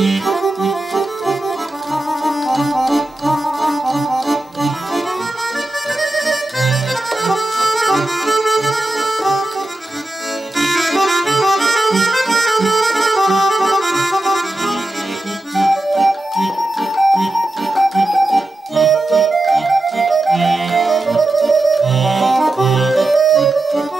Oh.